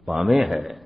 ਭਾਵੇਂ ਹੈ,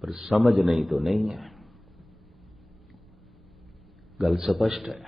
ਪਰ ਸਮਝ ਨਹੀਂ ਤਾਂ ਨਹੀਂ ਹੈ। ਗੱਲ ਸਪਸ਼ਟ ਹੈ।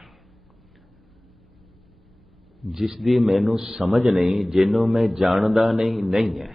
ਜਿਸ ਦੀ ਮੈਨੂੰ ਸਮਝ ਨਹੀਂ, ਜਿਹਨੂੰ ਮੈਂ ਜਾਣਦਾ ਨਹੀਂ ਨਹੀਂ ਹੈ।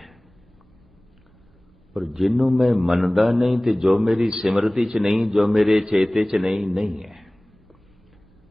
ਪਰ ਜਿਹਨੂੰ ਮੈਂ ਮੰਨਦਾ ਨਹੀਂ ਤੇ ਜੋ ਮੇਰੀ ਸਿਮਰਤੀ ਚ ਨਹੀਂ, ਜੋ ਮੇਰੇ ਚੇਤੇ ਚ ਨਹੀਂ ਨਹੀਂ ਹੈ।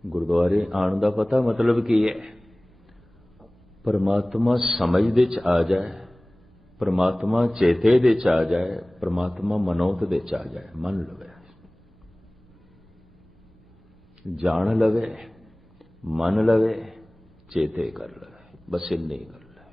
ਗੁਰਦੁਆਰੇ ਆਉਣ ਦਾ ਪਤਾ ਮਤਲਬ ਕੀ ਹੈ? ਪਰਮਾਤਮਾ ਸਮਝ ਦੇ ਚ ਆ ਜਾਏ, ਪਰਮਾਤਮਾ ਚੇਤੇ ਦੇ ਚ ਆ ਜਾਏ, ਪਰਮਾਤਮਾ ਮਨੋਤ ਦੇ ਚ ਆ ਜਾਏ, ਮੰਨ ਲਵੇ। ਜਾਣ ਲਵੇ, ਮੰਨ ਲਵੇ, ਚੇਤੇ ਕਰ ਲਵੇ, ਬਸ ਇੰਨੀ ਹੀ। ਕਰ ਲੈ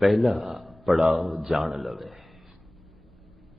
ਪਹਿਲਾ ਪੜਾਓ ਜਾਣ ਲਵੇ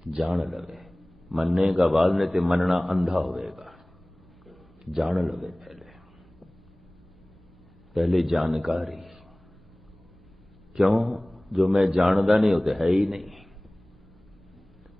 ਜਾਣ ਲਵੇ। ਮੰਨੇਗਾ ਬਾਅਦ ਨੇ ਤੇ ਮੰਨਣਾ ਅੰਧਾ ਹੋਵੇਗਾ। ਜਾਣ ਲਵੇ। ਪਹਿਲੇ ਜਾਣਕਾਰੀ ਕਿਉਂ ਜੋ ਮੈਂ ਜਾਣਦਾ ਨਹੀਂ ਉਹ ਤੇ ਹੈ ਹੀ ਨਹੀਂ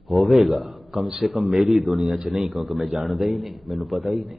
ਹੋਵੇਗਾ ਕਮ ਸੇ ਕਮ ਮੇਰੀ ਦੁਨੀਆ 'ਚ ਨਹੀਂ ਕਿਉਂਕਿ ਮੈਂ ਜਾਣਦਾ ਹੀ ਨਹੀਂ ਮੈਨੂੰ ਪਤਾ ਹੀ ਨਹੀਂ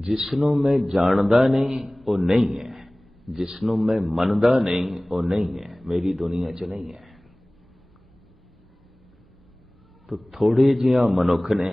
ਜਿਸ ਨੂੰ ਮੈਂ ਜਾਣਦਾ ਨਹੀਂ ਉਹ ਨਹੀਂ ਹੈ ਜਿਸ ਨੂੰ ਮੈਂ ਮੰਨਦਾ ਨਹੀਂ ਉਹ ਨਹੀਂ ਹੈ ਮੇਰੀ ਦੁਨੀਆ 'ਚ ਨਹੀਂ ਹੈ ਤੋ ਥੋੜੇ ਜਿਹਾ ਮਨੁੱਖ ਨੇ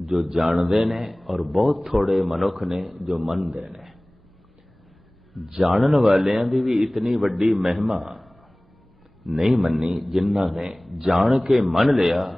ਜੋ ਜਾਣਦੇ ਨੇ ਔਰ ਬਹੁਤ ਥੋੜੇ ਮਨੁੱਖ ਨੇ ਜੋ ਮੰਨਦੇ ਨੇ। ਜਾਣਨ ਵਾਲਿਆਂ ਦੀ ਵੀ ਇਤਨੀ ਵੱਡੀ ਮਹਿਮਾ ਨਹੀਂ ਮੰਨੀ ਜਿਨ੍ਹਾਂ ਨੇ ਜਾਣ ਕੇ ਮੰਨ ਲਿਆ,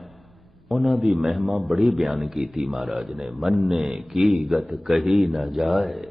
ਉਹਨਾਂ ਦੀ ਮਹਿਮਾ ਬੜੀ ਬਿਆਨ ਕੀਤੀ ਮਹਾਰਾਜ ਨੇ, ਮੰਨੇ ਕੀ ਗਤ ਕਹੀ ਨਾ ਜਾਏ,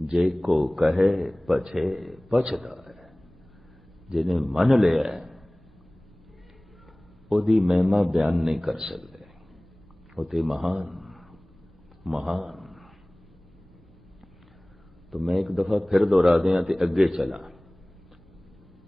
ਜੇ ਕੋ ਕਹੇ ਪਛੇ ਪਛਦਾ ਹੈ। ਜਿਹਨੇ ਮੰਨ ਲਿਆ ਉਹਦੀ ਮਹਿਮਾ ਬਿਆਨ ਨਹੀਂ ਕਰ ਸਕਦੇ। ਉਹ ਤੇ ਮਹਾਨ ਮਹਾਨ तो मैं एक दफा फिर दोहरा दिया ते अगे चला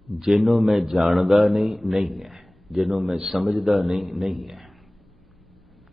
ਜਿਹਨੂੰ ਮੈਂ ਜਾਣਦਾ ਨਹੀਂ ਨਹੀਂ ਹੈ ਜਿਹਨੂੰ ਮੈਂ ਸਮਝਦਾ ਨਹੀਂ ਨਹੀਂ ਹੈ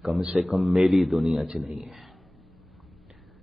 ਕਮ ਸੇ ਕਮ ਮੇਰੀ ਦੁਨੀਆ 'ਚ ਨਹੀਂ ਹੈ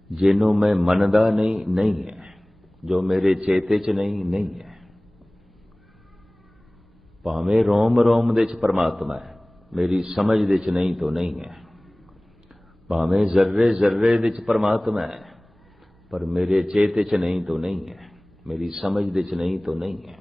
ਜਿਹਨੂੰ ਮੈਂ ਮੰਨਦਾ ਨਹੀਂ ਨਹੀਂ ਹੈ ਜੋ ਮੇਰੇ ਚੇਤੇ 'ਚ ਨਹੀਂ ਨਹੀਂ ਹੈ ਭਾਵੇਂ ਰੋਮ ਰੋਮ ਦੇ 'ਚ ਪਰਮਾਤਮਾ ਹੈ ਮੇਰੀ ਸਮਝ ਦੇ 'ਚ ਨਹੀਂ ਤਾਂ ਨਹੀਂ ਹੈ ਭਾਵੇਂ ਜ਼ਰਰੇ ਜ਼ਰਰੇ ਵਿੱਚ ਪਰਮਾਤਮਾ ਹੈ, ਪਰ ਮੇਰੇ ਚੇਤੇ 'ਚ ਨਹੀਂ ਤੋਂ ਨਹੀਂ ਹੈ, ਮੇਰੀ ਸਮਝ ਦੇ 'ਚ ਨਹੀਂ ਤੋਂ ਨਹੀਂ ਹੈ।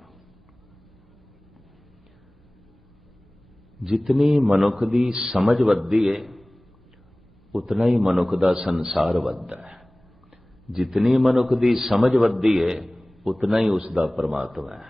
ਜਿਤਨੀ ਮਨੁੱਖ ਦੀ ਸਮਝ ਵੱਧਦੀ ਹੈ ਉਤਨਾ ਹੀ ਮਨੁੱਖ ਦਾ ਸੰਸਾਰ ਵੱਧਦਾ ਹੈ। ਜਿਤਨੀ ਮਨੁੱਖ ਦੀ ਸਮਝ ਵੱਧਦੀ ਹੈ ਉਤਨਾ ਹੀ ਉਸ ਦਾ ਪਰਮਾਤਮਾ ਹੈ।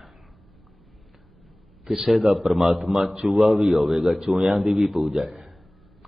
ਕਿਸੇ ਦਾ ਪਰਮਾਤਮਾ ਚੂਹਾ ਵੀ ਹੋਵੇਗਾ, ਚੂਹਿਆਂ ਦੀ ਵੀ ਪੂਜਾ ਹੈ।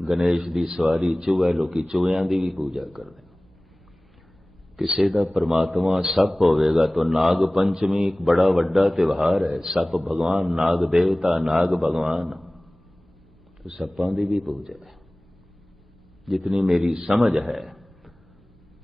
ਗਣੇਸ਼ ਦੀ ਸਵਾਰੀ ਚੂਹਾ ਲੋਕੀ ਚੂਹਿਆਂ ਦੀ ਵੀ ਪੂਜਾ ਕਰਦੇ ਕਿਸੇ ਦਾ ਪਰਮਾਤਮਾ ਸੱਪ ਹੋਵੇਗਾ ਤਾਂ ਨਾਗ ਪੰਚਮੀ ਇੱਕ ਬੜਾ ਵੱਡਾ ਤਿਉਹਾਰ ਹੈ ਸੱਪ ਭਗਵਾਨ ਨਾਗ ਦੇਵਤਾ ਨਾਗ ਭਗਵਾਨ तो सप्पां की भी पूजा है जितनी मेरी समझ है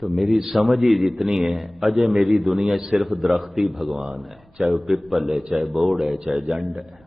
तो मेरी समझ ही जितनी है अजय मेरी दुनिया सिर्फ दरख्ती भगवान है चाहे वो पिपल है चाहे बोर्ड है चाहे जंड है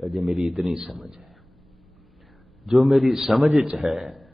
अजय मेरी इतनी समझ है ਜੋ ਮੇਰੀ ਸਮਝ 'ਚ ਹੈ,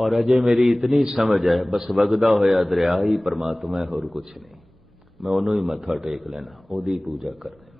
ਔਰ ਅਜੇ ਮੇਰੀ ਇਤਨੀ ਸਮਝ ਹੈ, ਬਸ ਵਗਦਾ ਹੋਇਆ ਦਰਿਆ ਹੀ ਪਰਮਾਤਮਾ ਹੈ, ਹੋਰ ਕੁਝ ਨਹੀਂ। ਮੈਂ ਉਹਨੂੰ ਹੀ ਮੱਥਾ ਟੇਕ ਲੈਣਾ, ਉਹਦੀ ਪੂਜਾ ਕਰ ਲੈਣਾ।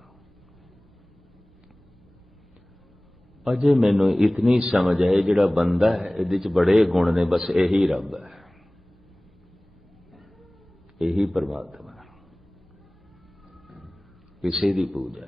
ਅਜੇ ਮੈਨੂੰ ਇਤਨੀ ਸਮਝ ਹੈ, ਜਿਹੜਾ ਬੰਦਾ ਹੈ, ਇਹਦੇ ਚ ਬੜੇ ਗੁਣ ਨੇ, ਬਸ ਇਹੀ ਰੱਬ ਹੈ। ਇਹੀ ਪਰਮਾਤਮਾ ਕਿਸੇ ਦੀ ਪੂਜਾ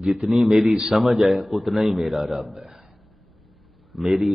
ਜਿਤਨੀ ਮੇਰੀ ਸਮਝ ਹੈ, ਉਤਨਾ ਹੀ ਮੇਰਾ ਰੱਬ ਹੈ। ਮੇਰੀ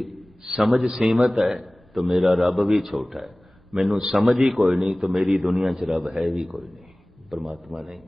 ਸਮਝ ਸੀਮਤ ਹੈ तो मेरा रब भी छोटा है मैनू समझ ही कोई नहीं तो मेरी दुनिया च रब है भी कोई नहीं ਪਰਮਾਤਮਾ ਨਹੀਂ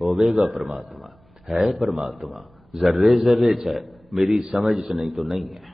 ਹੋਵੇਗਾ ਪਰਮਾਤਮਾ ਹੈ ਪਰਮਾਤਮਾ ਜ਼ਰਰੇ ਜ਼ਰਰੇ ਚ ਹੈ ਮੇਰੀ ਸਮਝ ਚ ਨਹੀਂ तो नहीं है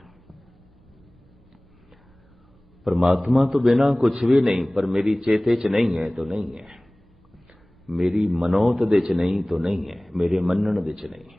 परमात्मा तो बिना कुछ भी नहीं पर मेरी चेते च नहीं है तो नहीं है मेरी मनोत दे च नहीं तो नहीं है मेरे मनन दे च नहीं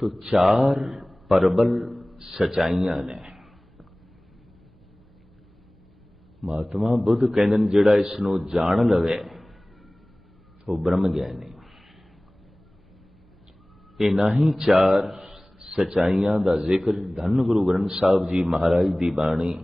तो चार परबल सचाइयां ने ਮਹਾਤਮਾ ਬੁੱਧ ਕਹਿੰਦੇ ਨੇ ਜਿਹੜਾ ਇਸ ਨੂੰ ਜਾਣ ਲਵੇ ਉਹ ਬ੍ਰਹਮ ਗਿਆਨੀ ਇਹਨਾਂ ਹੀ ਚਾਰ ਸਚਾਈਆਂ ਦਾ ਜ਼ਿਕਰ ਧੰਨ ਗੁਰੂ ਗ੍ਰੰਥ ਸਾਹਿਬ ਜੀ ਮਹਾਰਾਜ ਦੀ ਬਾਣੀ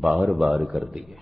ਬਾਰ-ਬਾਰ ਕਰਦੀ ਹੈ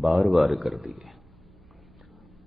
ਬਾਰ-ਬਾਰ ਕਰਦੀ ਹੈ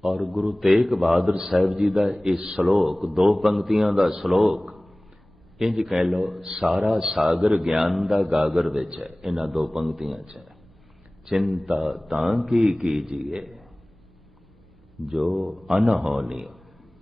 ਔਰ ਗੁਰੂ ਤੇਗ ਬਹਾਦਰ ਸਾਹਿਬ ਜੀ ਦਾ ਇਹ ਸ਼ਲੋਕ, ਦੋ ਪੰਕਤੀਆਂ ਦਾ ਸ਼ਲੋਕ ਇੰਜ ਕਹਿ ਲਓ, ਸਾਰਾ ਸਾਗਰ ਗਿਆਨ ਦਾ ਗਾਗਰ ਵਿੱਚ ਹੈ, ਇਹਨਾਂ ਦੋ ਪੰਕਤੀਆਂ 'ਚ ਚਿੰਤਾ ਤਾਂ ਕੀ ਕੀਜੀਏ? ਜੋ ਅਨਹੋਣੀ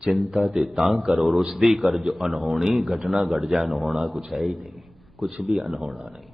ਚਿੰਤਾ ਤੇ ਤਾਂ ਕਰੋ, ਰੁਸਦੀ ਕਰ ਜੋ ਅਨਹੋਣੀ ਘਟਨਾ ਘਟ ਜਾ ਅਨਹੋਣਾ ਕੁਛ ਹੈ ਹੀ ਨਹੀਂ, ਕੁਛ ਵੀ ਅਨਹੋਣਾ ਨਹੀਂ।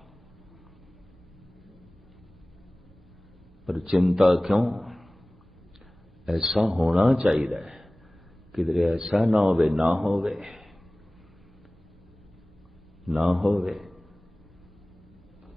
ਪਰ ਚਿੰਤਾ ਕਿਉਂ? ਐਸਾ ਹੋਣਾ ਚਾਹੀਦਾ ਹੈ। ਕਿਦਰੇ ਐਸਾ ਨਾ ਹੋਵੇ ਨਾ ਹੋਵੇ। ਨਾ ਹੋਵੇ।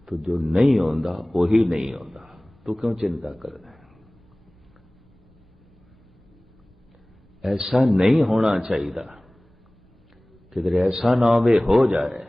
ਤੋ ਜੋ ਨਹੀਂ ਹੁੰਦਾ ਉਹੀ ਨਹੀਂ ਹੁੰਦਾ ਤੂੰ ਕਿਉਂ ਚਿੰਤਾ ਕਰਦਾ ਐਸਾ ਨਹੀਂ ਹੋਣਾ ਚਾਹੀਦਾ। ਕਿਦਰੇ ਐਸਾ ਨਾ ਹੋਵੇ, ਹੋ ਜਾਏ।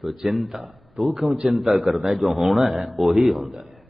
ਤੋ ਚਿੰਤਾ, ਤੂੰ ਕਿਉਂ ਚਿੰਤਾ ਕਰਦਾ ਜੋ ਹੋਣਾ ਹੈ, ਉਹੀ ਹੁੰਦਾ ਹੈ।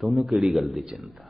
ਤੈਨੂੰ ਕਿਹੜੀ ਗੱਲ ਦੀ ਚਿੰਤਾ?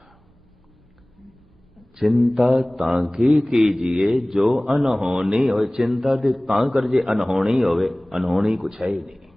की चिंता चिंता ताकि कीजिए जो अनहोनी हो चिंता ते तां कर जे अनहोनी होवे अनहोनी कुछ है ही नहीं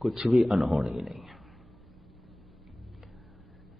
कुछ भी अनहोनी नहीं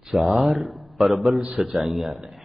चार परबल सचाइयां ने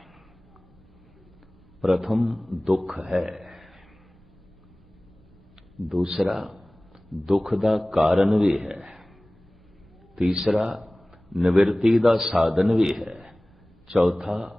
प्रथम दुख है दूसरा दुख ਦਾ ਕਾਰਨ ਵੀ ਹੈ ਤੀਸਰਾ ਨਿਵਰਤੀ ਦਾ ਸਾਧਨ ਵੀ ਹੈ ਚੌਥਾ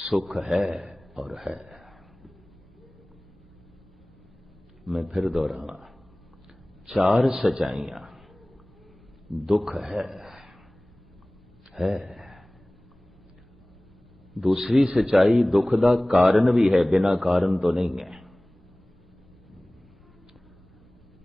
ਸੁਖ ਹੈ ਔਰ ਹੈ मैं फिर दोहरावा चार सचाइयां दुख है है दूसरी सच्चाई दुख का कारण भी है बिना कारण तो नहीं है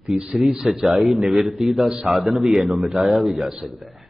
तीसरी सच्चाई निवृत्ति का साधन भी है मिटाया भी जा सकता है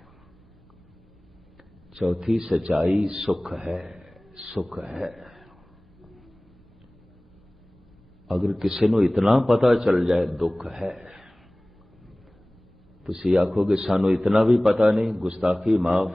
चौथी सच्चाई सुख है ਸੁਖ ਹੈ। ਅਗਰ ਕਿਸੇ ਨੂੰ ਇਤਨਾ ਪਤਾ ਚੱਲ ਜਾਏ ਦੁੱਖ ਹੈ, ਤੁਸੀਂ ਆਖੋਗੇ, ਸਾਨੂੰ ਇਤਨਾ ਵੀ ਪਤਾ ਨਹੀਂ, ਗੁਸਤਾਖੀ ਮਾਫ।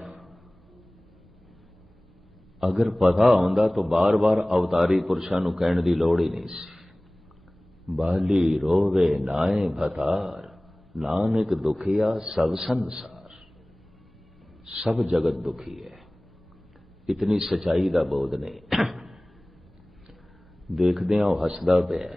ਅਗਰ ਪਤਾ ਹੁੰਦਾ ਤਾਂ ਬਾਰ-ਬਾਰ ਅਵਤਾਰੀ ਪੁਰਸ਼ਾਂ ਨੂੰ ਕਹਿਣ ਦੀ ਲੋੜ ਹੀ ਨਹੀਂ ਸੀ। ਬਾਲੀ ਰੋਵੇ ਨਾਏ ਭਤਾਰ, ਨਾਨਕ ਦੁਖੀਆ ਸਭ ਸੰਸਾਰ। ਸਭ ਜਗਤ ਦੁਖੀ ਹੈ। ਇਤਨੀ ਸਚਾਈ ਦਾ ਬੋਧ ਨਹੀਂ ਦੇਖਦਿਆਂ ਉਹ ਹੱਸਦਾ ਪਿਆ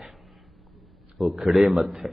ਉਹ ਖੜੇ ਮੱਥੇ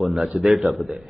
ਉਹ ਨੱਚਦੇ ਟੱਪਦੇ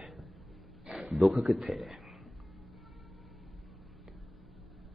ਦੁੱਖ ਕਿੱਥੇ ਹੈ?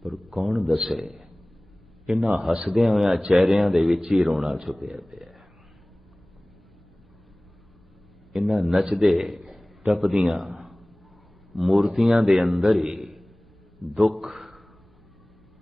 ਪਰ ਕੌਣ ਦੱਸੇ? ਇਹਨਾਂ ਹੱਸਦਿਆਂ ਹੋਇਆਂ ਚਿਹਰਿਆਂ ਦੇ ਵਿੱਚ ਹੀ ਰੋਣਾ ਛੁਪਿਆ ਪਿਆ ਇਹਨਾਂ ਨੱਚਦੇ, ਟੱਪਦੀਆਂ, ਮੂਰਤੀਆਂ ਦੇ ਅੰਦਰ ਹੀ ਦੁੱਖ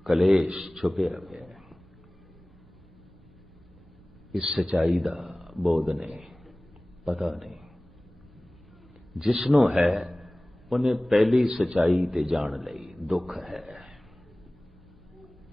ਕਲੇਸ਼ ਛੁਪਿਆ ਪਿਆ ਇਸ ਸਚਾਈ ਦਾ ਬੋਧ ਨਹੀਂ, ਪਤਾ ਨਹੀਂ। ਜਿਸ ਨੂੰ ਹੈ, ਉਹਨੇ ਪਹਿਲੀ ਸਚਾਈ ਤੇ ਜਾਣ ਲਈ ਦੁੱਖ ਹੈ।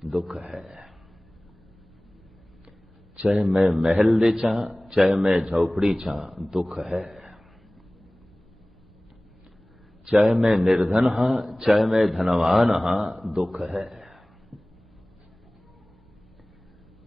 ਦੁੱਖ ਹੈ। ਚਾਹੇ ਮੈਂ ਮਹਿਲ ਦੇ ਚਾਂ, ਚਾਹੇ ਮੈਂ ਝੌਪੜੀ ਚਾਂ, ਦੁੱਖ ਹੈ। ਚਾਹੇ ਮੈਂ ਨਿਰਧਨ ਹਾਂ, ਚਾਹੇ ਮੈਂ ਧਨਵਾਨ ਹਾਂ, ਦੁੱਖ ਹੈ।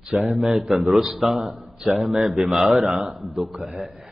ਚਾਹੇ ਮੈਂ ਤੰਦਰੁਸਤ ਹਾਂ, ਚਾਹੇ ਮੈਂ ਬਿਮਾਰ ਹਾਂ, ਦੁੱਖ ਹੈ।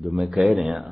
ਜੋ ਮੈਂ ਕਹਿ ਰਿਹਾ,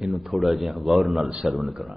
ਇਹਨੂੰ ਥੋੜਾ ਜਿਹਾ ਗੌਰ ਨਾਲ ਸਰਵਣ ਕਰਾਂ।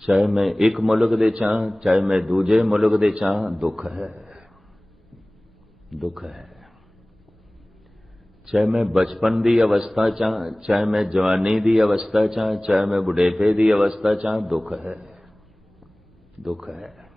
ਚਾਹੇ ਮੈਂ ਇੱਕ ਮੁਲਕ ਦੇ ਚਾਂ ਚਾਹੇ ਮੈਂ ਦੂਜੇ ਮੁਲਕ ਦੇ ਚਾਂ ਦੁੱਖ ਹੈ। ਦੁੱਖ ਹੈ। ਚਾਹੇ ਮੈਂ ਬਚਪਨ ਦੀ ਅਵਸਥਾ ਚਾਂ ਚਾਹੇ ਮੈਂ ਜਵਾਨੀ ਦੀ ਅਵਸਥਾ ਚਾਂ ਚਾਹੇ ਮੈਂ ਬੁਢੇਪੇ ਦੀ ਅਵਸਥਾ ਚਾਂ ਦੁੱਖ ਹੈ। ਦੁੱਖ ਹੈ।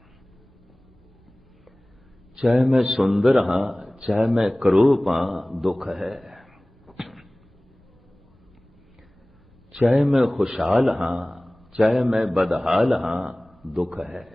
ਚਾਹੇ ਮੈਂ ਸੁੰਦਰ ਹਾਂ ਚਾਹੇ ਮੈਂ ਕਰੂਪ ਹਾਂ ਦੁੱਖ ਹੈ ਚਾਹੇ ਮੈਂ ਖੁਸ਼ਹਾਲ ਹਾਂ ਚਾਹੇ ਮੈਂ ਬਦਹਾਲ ਹਾਂ ਦੁੱਖ ਹੈ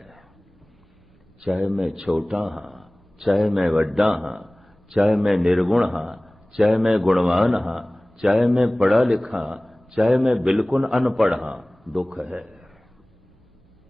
ਚਾਹੇ ਮੈਂ ਛੋਟਾ ਹਾਂ ਚਾਹੇ ਮੈਂ ਵੱਡਾ ਹਾਂ ਚਾਹੇ ਮੈਂ ਨਿਰਗੁਣ ਹਾਂ ਚਾਹੇ ਮੈਂ ਗੁਣਵਾਨ ਹਾਂ ਚਾਹੇ ਮੈਂ ਪੜਾ ਲਿਖਾ ਚਾਹੇ ਮੈਂ ਬਿਲਕੁਲ ਅਨਪੜ੍ਹ ਹਾਂ ਦੁੱਖ ਹੈ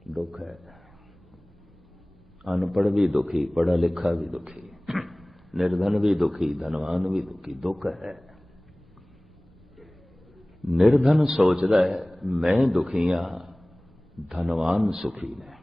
ਦੁੱਖ ਹੈ ਅਨਪੜ੍ਹ ਵੀ ਦੁਖੀ ਪੜਾ ਲਿਖਾ ਵੀ ਦੁਖੀ, ਨਿਰਧਨ ਵੀ ਦੁਖੀ, ਧਨਵਾਨ ਵੀ ਦੁਖੀ, ਦੁੱਖ ਹੈ। ਨਿਰਧਨ ਸੋਚਦਾ ਹੈ, ਮੈਂ ਦੁਖੀ ਆ ਧਨਵਾਨ ਸੁਖੀ ਨੇ।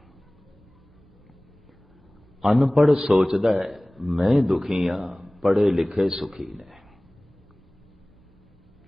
ਅਨਪੜ੍ਹ ਸੋਚਦਾ ਹੈ, ਮੈਂ ਦੁਖੀ ਆ ਪੜੇ ਲਿਖੇ ਸੁਖੀ ਨੇ।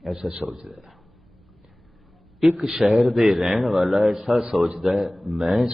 ਐਸਾ ਸੋਚਦਾ ਹੈ। ਇੱਕ ਸ਼ਹਿਰ ਦੇ ਰਹਿਣ ਵਾਲਾ ਐਸਾ ਸੋਚਦਾ ਹੈ, ਮੈਂ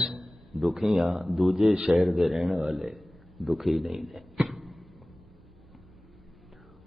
ਦੁਖੀ ਆ, ਦੂਜੇ ਸ਼ਹਿਰ ਦੇ ਰਹਿਣ ਵਾਲੇ ਦੁਖੀ ਨਹੀਂ ਨੇ।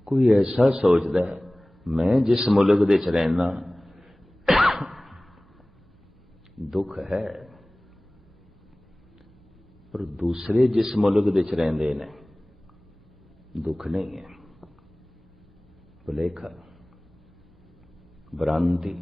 ਕੋਈ ਐਸਾ ਸੋਚਦਾ ਮੈਂ ਜਿਸ ਮੁਲਕ ਦੇ ਚ ਰਹਿਣਾ ਦੁੱਖ ਹੈ। ਪਰ ਦੂਸਰੇ ਜਿਸ ਮੁਲਕ ਦੇ ਚ ਰਹਿੰਦੇ ਨੇ, ਦੁੱਖ ਨਹੀਂ ਹੈ। ਭੁਲੇਖਾ ਭ੍ਰਾਂਤੀ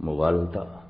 ਮੁਗਲਤਾ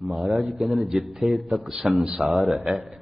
ਮਹਾਰਾਜ ਕਹਿੰਦੇ ਨੇ ਜਿੱਥੇ ਤੱਕ ਸੰਸਾਰ ਹੈ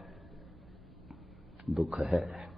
ਦੁੱਖ ਹੈ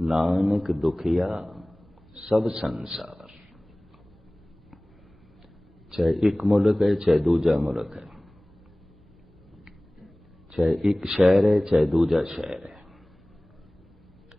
ਨਾਨਕ ਦੁਖੀਆ ਸਭ ਸੰਸਾਰ ਚਾਹੇ ਇੱਕ ਮੁਲਕ ਹੈ ਚਾਹੇ ਦੂਜਾ ਮੁਲਕ ਹੈ ਚਾਹੇ ਇੱਕ ਸ਼ਹਿਰ ਹੈ ਚਾਹੇ ਦੂਜਾ ਸ਼ਹਿਰ ਹੈ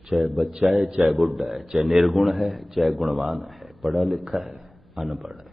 ਚਾਹੇ ਬੱਚਾ ਹੈ ਚਾਹੇ ਬੁੱਢਾ ਹੈ ਚਾਹੇ ਨਿਰਗੁਣ ਹੈ ਚਾਹੇ ਗੁਣਵਾਨ ਹੈ ਪੜਾ ਲਿਖਾ ਹੈ ਅਨਪੜ੍ਹ ਹੈ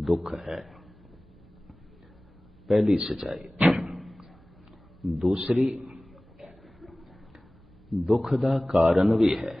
ਦੁੱਖ ਹੈ ਪਹਿਲੀ ਸਚਾਈ ਦੂਸਰੀ ਦੁੱਖ ਦਾ ਕਾਰਨ ਵੀ ਹੈ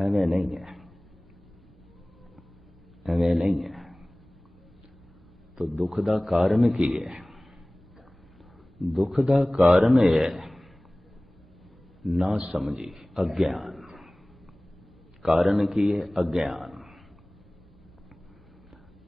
ਐਵੇਂ ਨਹੀਂ ਹੈ ਐਵੇਂ ਨਹੀਂ ਹੈ ਤਾਂ ਦੁੱਖ ਦਾ ਕਾਰਨ ਕੀ ਹੈ ਦੁੱਖ ਦਾ ਕਾਰਨ ਹੈ ਨਾ ਸਮਝੀ ਅਗਿਆਨ ਕਾਰਨ ਕੀ ਹੈ ਅਗਿਆਨ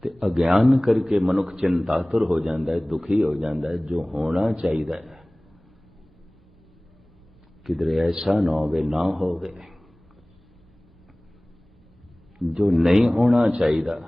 ਤੇ ਅਗਿਆਨ ਕਰਕੇ ਮਨੁੱਖ ਚਿੰਤਾਤੁਰ ਹੋ ਜਾਂਦਾ ਹੈ, ਦੁਖੀ ਹੋ ਜਾਂਦਾ ਹੈ, ਜੋ ਹੋਣਾ ਚਾਹੀਦਾ ਹੈ। ਕਿਧਰੇ ਐਸਾ ਨਾ ਹੋਵੇ ਨਾ ਹੋਵੇ। ਜੋ ਨਹੀਂ ਹੋਣਾ ਚਾਹੀਦਾ,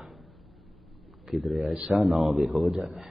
ਕਿਧਰੇ ਐਸਾ ਨਾ ਹੋਵੇ, ਹੋ ਜਾਵੇ।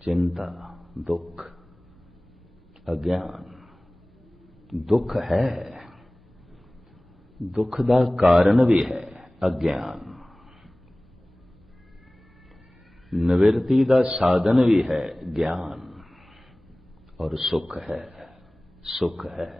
ਚਿੰਤਾ, ਦੁੱਖ, ਅਗਿਆਨ, ਦੁੱਖ ਹੈ। ਦੁੱਖ ਦਾ ਕਾਰਨ ਵੀ ਹੈ, ਅਗਿਆਨ। ਨਿਵਰਤੀ ਦਾ ਸਾਧਨ ਵੀ ਹੈ ਗਿਆਨ ਔਰ ਸੁਖ ਹੈ ਸੁਖ ਹੈ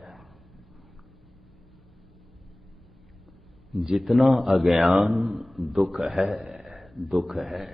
जितना अज्ञान दुख है दुख है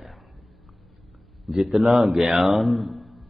जितना ज्ञान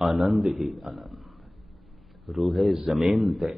आनंद ही आनंद रूहे जमीन ते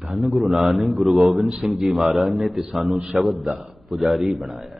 ਧੰਨ ਗੁਰੂ ਨਾਨਕ ਗੁਰੂ ਗੋਬਿੰਦ ਸਿੰਘ ਜੀ ਮਹਾਰਾਜ ਨੇ ਤੇ ਸਾਨੂੰ ਸ਼ਬਦ ਦਾ ਪੁਜਾਰੀ ਬਣਾਇਆ ਹੈ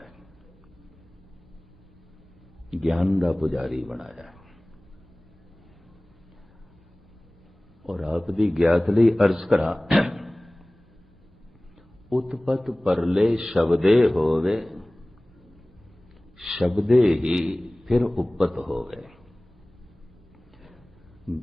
ਗਿਆਨ ਦਾ ਪੁਜਾਰੀ ਬਣਾਇਆ ਹੈ ਔਰ ਆਪ ਦੀ ਗਿਆਤ ਲਈ ਅਰਜ਼ ਕਰਾਂ ਉਤਪਤ ਪਰਲੇ ਸ਼ਬਦੇ ਹੋਵੇ ਸ਼ਬਦੇ ਹੀ ਫਿਰ ਉਪਤ ਹੋਵੇ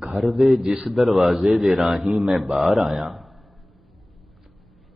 ਘਰ ਦੇ ਜਿਸ ਦਰਵਾਜ਼ੇ ਦੇ ਰਾਹੀਂ ਮੈਂ ਬਾਹਰ ਆਇਆ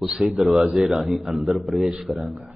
ਉਸੇ ਦਰਵਾਜ਼ੇ ਰਾਹੀਂ ਅੰਦਰ ਪ੍ਰਵੇਸ਼ ਕਰਾਂਗਾ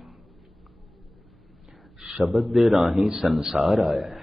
ਸ਼ਬਦ ਦੇ ਰਾਹੀਂ ਸੰਸਾਰ ਆਇਆ ਹੈ।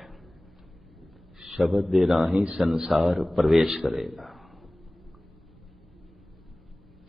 ਸ਼ਬਦ ਦੇ ਰਾਹੀਂ ਸੰਸਾਰ ਪ੍ਰਵੇਸ਼ ਕਰੇਗਾ।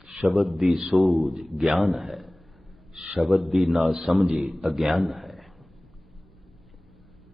ਸ਼ਬਦ ਦੀ ਸੂਝ ਗਿਆਨ ਹੈ। ਸ਼ਬਦ ਦੀ ਨਾ ਸਮਝੀ ਅਗਿਆਨ ਹੈ।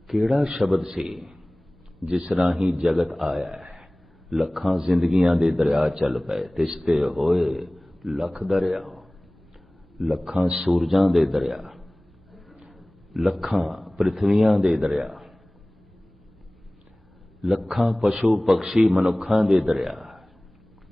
ਕਿਹੜਾ ਸ਼ਬਦ ਸੀ ਜਿਸ ਰਾਹੀਂ ਜਗਤ ਆਇਆ ਹੈ? ਲੱਖਾਂ ਜ਼ਿੰਦਗੀਆਂ ਦੇ ਦਰਿਆ ਚੱਲ ਪਏ, ਤਿਸਤੇ ਹੋਏ, ਲੱਖ ਦਰਿਆ। ਲੱਖਾਂ ਸੂਰਜਾਂ ਦੇ ਦਰਿਆ। ਲੱਖਾਂ ਪ੍ਰithviਆਂ ਦੇ ਦਰਿਆ। ਲੱਖਾਂ ਪਸ਼ੂ ਪਕਸ਼ੀ ਮਨੁੱਖਾਂ ਦੇ ਦਰਿਆ।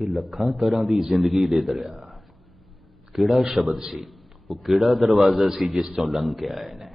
ਇਹ ਲੱਖਾਂ ਤਰ੍ਹਾਂ ਦੀ ਜ਼ਿੰਦਗੀ ਦੇ ਦਰਿਆ। ਕਿਹੜਾ ਸ਼ਬਦ ਸੀ? ਉਹ ਕਿਹੜਾ ਦਰਵਾਜ਼ਾ ਸੀ ਜਿਸ ਤੋਂ ਲੰਘ ਕੇ ਆਏ ਨੇ?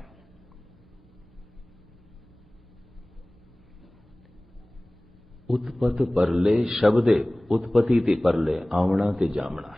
ਉਤਪਤ ਪਰਲੇ ਸ਼ਬਦੇ, ਉਤਪਤੀ ਤੇ ਪਰਲੇ ਆਵਣਾ ਤੇ ਜਾਮਣਾ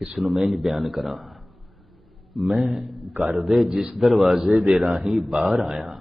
ਇਸ ਨੂੰ ਮੈਂ ਬਿਆਨ ਕਰਾਂ। ਮੈਂ ਘਰ ਦੇ ਜਿਸ ਦਰਵਾਜ਼ੇ ਦੇ ਰਾਹੀਂ ਬਾਹਰ ਆਇਆ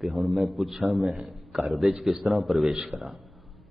ਤੇ ਹੁਣ ਮੈਂ ਪੁੱਛਾਂ ਮੈਂ ਘਰ ਦੇ ਚ ਕਿਸ ਤਰ੍ਹਾਂ ਪ੍ਰਵੇਸ਼ ਕਰਾਂ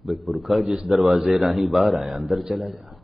ਬਈ ਪੁਰਖਾ ਜਿਸ ਦਰਵਾਜ਼ੇ ਰਾਹੀਂ ਬਾਹਰ ਆਇਆ ਅੰਦਰ ਚਲਾ ਜਾ